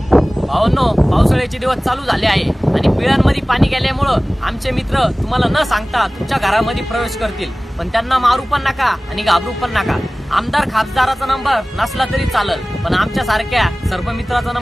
भावनो पावसाळ्याचे दिवस चालू झाले आहे आणि पिळांमध्ये पाणी गेल्यामुळं आमचे मित्र तुम्हाला न सांगता तुमच्या घरामध्ये प्रवेश करतील. पण त्यांना मारू पण नका आणि घाबरू पण नका. आमदार खासदाराचा नंबर नसला तरी चालल पण आमच्या सारख्या सर्व मित्राचा नंबर